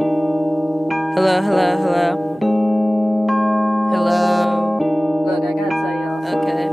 Hello, hello, hello. Hello. Look, I gotta tell y'all. Okay.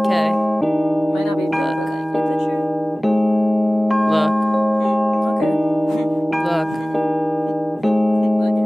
Okay. Might not be big, but like, it's a true. Look. Hmm, okay. Look. Look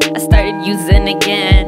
uh, I started using again.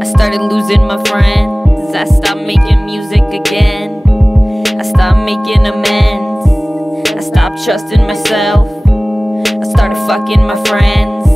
I started losing my friends. I stopped making music again. I stopped making amends. Stopped trusting myself. I started fucking my friends.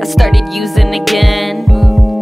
I started using again.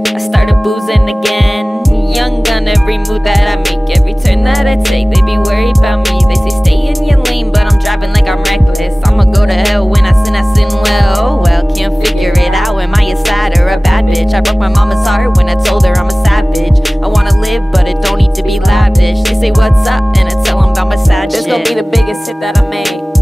I started boozing again. Young gun, every move that I make, every turn that I take, they be worried about me. They say stay in your lane, but I'm driving like I'm reckless. I'ma go to hell when I sin, I sin well. Oh well, can't figure it out. Am I a sad or a bad bitch? I broke my mama's heart when I told her I'm a savage. I wanna live, but it don't need to be lavish. They say what's up, and I tell them about my sad This shit. gonna be the biggest hit that I made.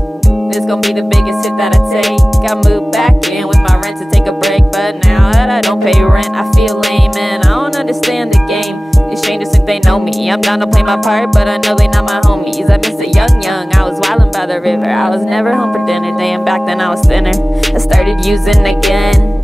This gonna be the biggest hit that I take. I moved back in with my rent to take a break, but now that I don't pay rent, I feel lame and I don't understand the game. These strangers think they know me. I'm down to play my part, but I know they not my homies. I miss it young, young. I was wildin' by the river. I was never home for dinner. Day and back then I was thinner. I started using again.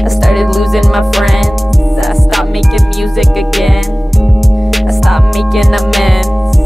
I started losing my friends. I stopped making music again. I stopped making amends.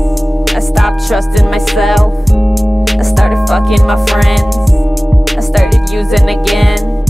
I stopped trusting myself. My friends. I started using again.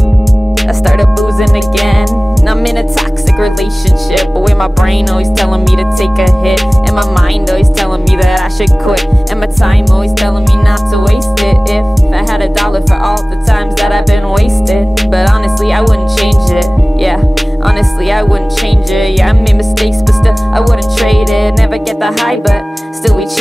I started boozing again. And I'm in a toxic relationship, but where my brain always telling me to take a hit, and my mind always telling me that I should quit, and my time always telling me not to waste it. If I had a dollar for all the times that I've been wasted, but honestly, I wouldn't change it. Yeah, honestly, I wouldn't change it. Yeah, I made mistakes, but still, I wouldn't trade it. Never get the high, but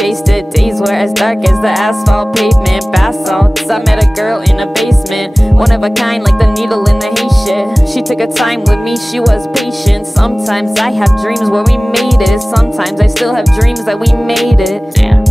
chased it. Days were as dark as the asphalt pavement, bath salts. I met a girl in a basement, one of a kind, like the needle in the hayshit. She took her time with me, she was patient. Sometimes I have dreams where we made it. Sometimes I still have dreams that we made it. Damn,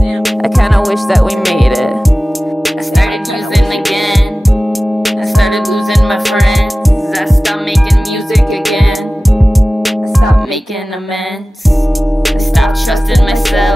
I kinda wish that we made it. I started using again. I started losing my friends. I stopped making music again. I stopped making amends. I stopped trusting myself.